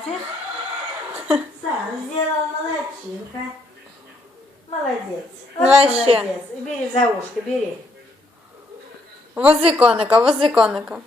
Бачишь? Сам сделал, молодчинка. Молодец. Вот Вообще. молодец. И Бери за ушко, бери. Вози коника, вози коника.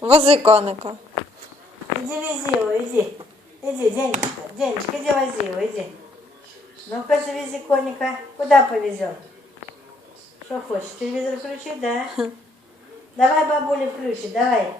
Вози коника. Иди вези его, иди. Иди, Денечка, Денечка, иди вози его, иди. Ну-ка, завези коника. Куда повезем? Что хочешь, телевизор включить, да? Давай бабуле включит, давай.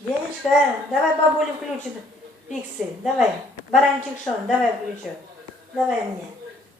Денечка, давай бабуле включит пиксель, давай. Баранчик Шон, давай включу. Давай мне.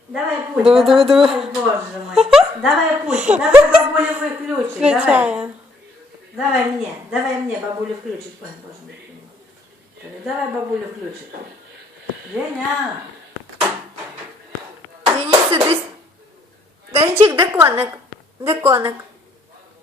Давай пульт. Давай, давай, давай. Ой, боже мой. Давай пульт, давай бабуле выключит, давай. Включає. Давай мне, давай мне, бабуля включит. Ой, боже мой. Давай бабуля включит. Женя. Денис, с- Денчик, де коник? Де коник?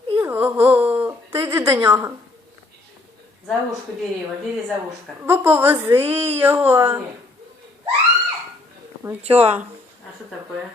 Його. То йди до нього. За ушко бери его, бери за ушко. Бо повози його. Бери. Ну чого? А что такое?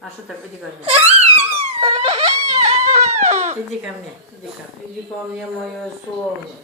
А что такое? Иди ко мне. Иди ко мне, иди ко мне. Иди ко мне, мое солнышко.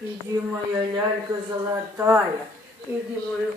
Иди, моя лялька золотая. Иди, моя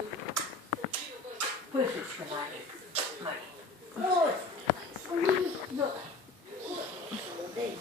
пышечка моя. Ой. Да. Дай.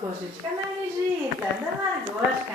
Кошечка, она лежит там, да, Маргошка.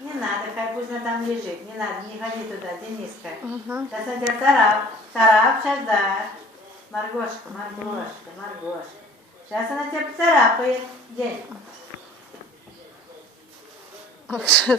Не надо, хай пусть там лежит, не надо, не ходи туда, Дениска. Сейчас он тебя царап, царап сейчас даст. Маргошка, Маргошка, Маргошка. Сейчас она тебя поцарапает. День. Маргошка.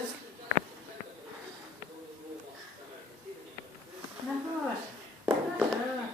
Ага.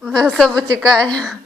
Вона все потікає.